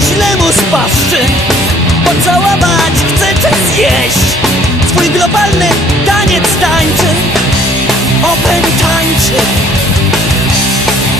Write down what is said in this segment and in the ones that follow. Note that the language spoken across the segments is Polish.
źle mu spaszczy Pocałować chce czy zjeść. Swój globalny taniec tańczy Open tańczy.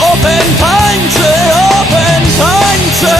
Open tańczy, open tańczy.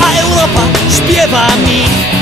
A Europa śpiewa mi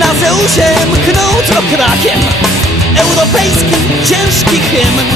Na Zeusie mknął trokrakiem Europejski ciężki hymn.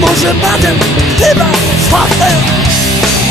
Może Baden, chyba fachem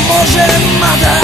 Może Mada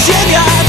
Chega!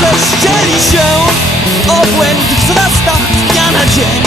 Czapce ścieli się Obłęd wzrasta z dnia na dzień.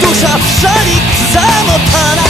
Dusza w szalik zamotana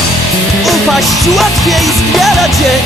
Upaść łatwiej z dnia na dzień.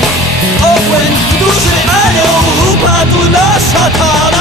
Obłęd duży anioł upadł na szatana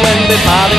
kłęby pary.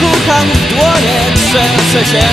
Kucham w dłonie, trzęsę się.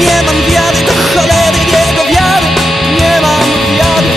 Nie mam wiary do cholery jego wiary. Nie mam wiary.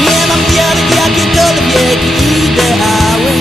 Nie mam wiary w jakiekolwiek ideały.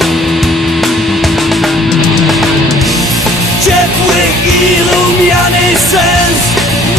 Ciepły i rumiany sens.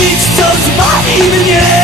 Nic co zbawi mnie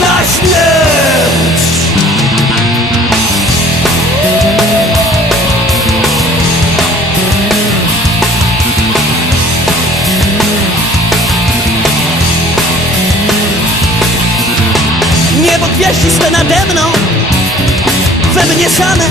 Na śmierć! Niebo gwieździste nade mną We mnie same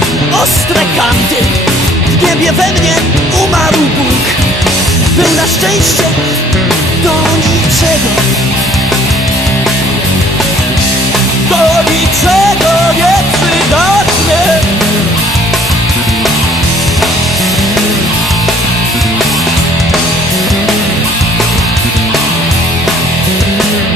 ostre kanty. W niebie we mnie umarł Bóg. Był na szczęście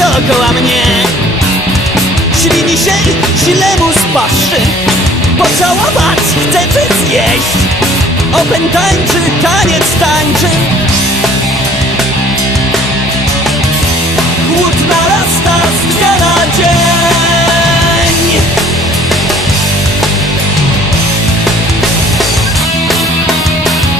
dookoła mnie. Ślini się źle mu spaszczy Pocałować chce czy zjeść. Open tańczy, taniec tańczy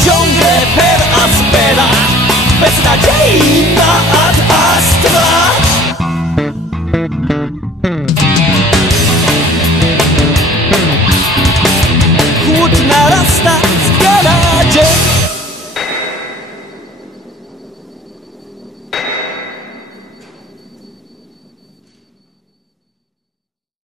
ciągle per aspera